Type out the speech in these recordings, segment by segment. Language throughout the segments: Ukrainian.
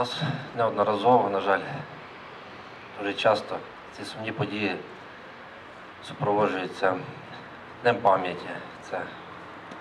Нас неодноразово, на жаль, дуже часто ці сумні події супроводжуються Днем пам'яті. Це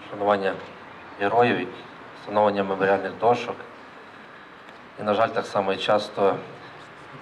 шанування героїв, встановлення меморіальних дошок. І, на жаль, так само і часто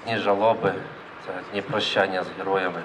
дні жалоби, це дні прощання з героями.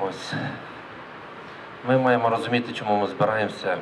Ось. Ми маємо розуміти, чому ми збираємося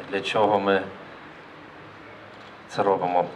і для чого ми це робимо.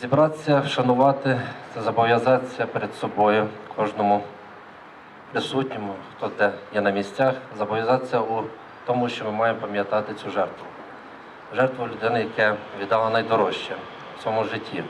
Зібратися, вшанувати це зобов'язатися перед собою кожному присутньому, хто де є на місцях, зобов'язатися у тому, що ми маємо пам'ятати цю жертву. Жертву людини, яка віддала найдорожче в своєму житті.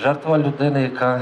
Жертва людини, яка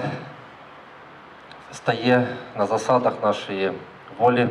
стає на засадах нашої волі,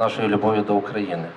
нашої любові до України.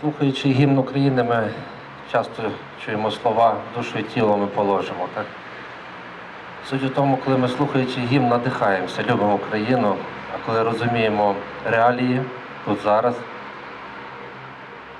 Слухаючи гімн України, ми часто чуємо слова душу і тіло ми положимо. Так? Суть у тому, коли ми слухаючи гімн, надихаємося, любимо Україну, а коли розуміємо реалії тут зараз,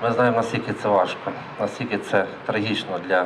ми знаємо, наскільки це важко, наскільки це трагічно для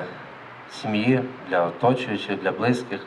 сім'ї, для оточуючих, для близьких.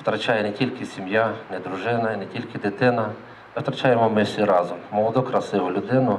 Втрачає не тільки сім'я, не дружина, не тільки дитина, а втрачаємо ми всі разом. Молоду, красиву людину,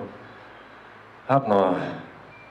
гарного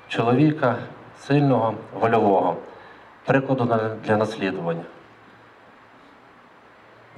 чоловіка, сильного, вольового, прикладу для наслідування.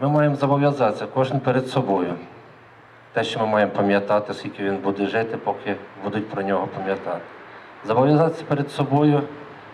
Ми маємо зобов'язатися кожен перед собою. Те, що ми маємо пам'ятати, скільки він буде жити, поки будуть про нього пам'ятати. Зобов'язатися перед собою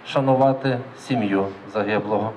шанувати сім'ю загиблого,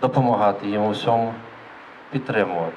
допомагати їм у всьому, підтримувати.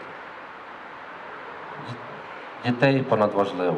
Дітей понад важливо.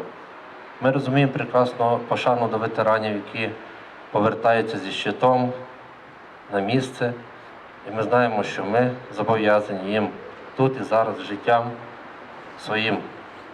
Ми розуміємо прекрасно пошану до ветеранів, які повертаються зі щитом на місце. І ми знаємо, що ми зобов'язані їм тут і зараз життям, своїм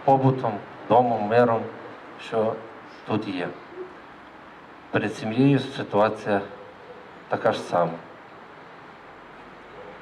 побутом, домом, миром, що тут є. Перед сім'єю ситуація така ж сама.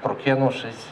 Прокинувшись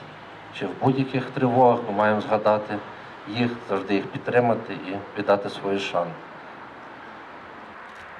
чи в будь-яких тривогах, ми маємо згадати їх, завжди їх підтримати і віддати свою шану.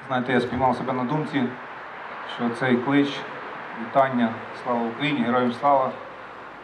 Знаєте, я спіймав себе на думці, що цей клич вітання Слава Україні, героям слава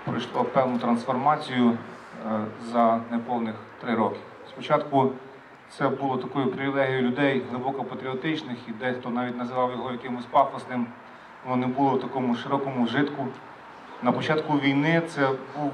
пройшло певну трансформацію е, за неповних три роки. Спочатку це було такою привілегією людей глибоко патріотичних, і дехто навіть називав його якимось пафосним, воно не було в такому широкому вжитку. На початку війни це був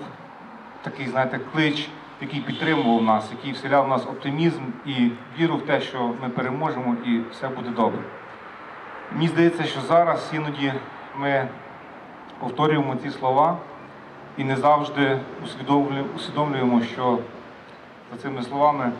такий, знаєте, клич, який підтримував нас, який вселяв в нас оптимізм і віру в те, що ми переможемо і все буде добре. Мені здається, що зараз іноді ми повторюємо ці слова і не завжди усвідомлюємо, що за цими словами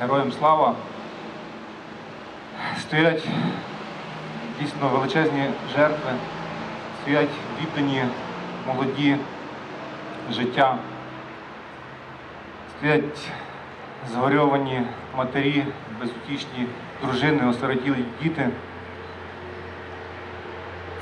героям слава стоять дійсно величезні жертви, стоять віддані молоді життя, стоять згорьовані матері, безутішні дружини, осиротілі діти.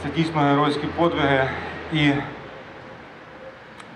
Це дійсно геройські подвиги і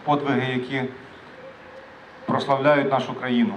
подвиги, які прославляють нашу країну.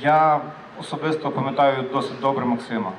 Я особисто пам'ятаю досить добре Максима.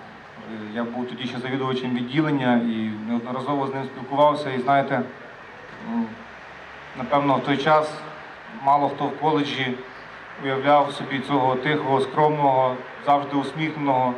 Я був тоді ще завідувачем відділення і неодноразово з ним спілкувався. І знаєте, напевно, в той час мало хто в коледжі уявляв собі цього тихого, скромного, завжди усміхненого,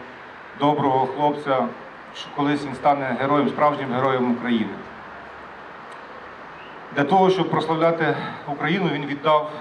доброго хлопця, що колись він стане героєм, справжнім героєм України. Для того, щоб прославляти Україну, він віддав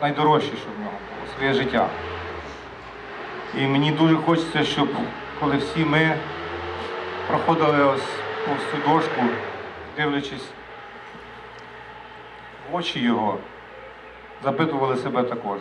найдорожче, що в нього було своє життя. І мені дуже хочеться, щоб коли всі ми проходили ось повз цю дошку, дивлячись в очі його, запитували себе також,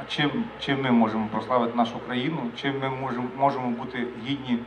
а чим, чим ми можемо прославити нашу країну, чим ми можемо, можемо бути гідні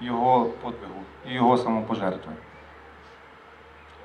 його подвигу і його самопожертви.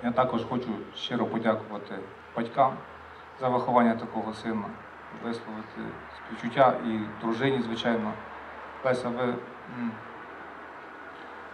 Я також хочу щиро подякувати батькам за виховання такого сина, висловити співчуття і дружині, звичайно. Леся, ви.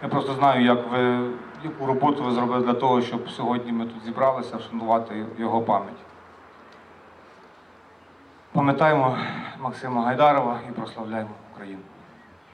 Я просто знаю, як ви, яку роботу ви зробили для того, щоб сьогодні ми тут зібралися вшанувати його пам'ять. Пам'ятаємо Максима Гайдарова і прославляємо Україну.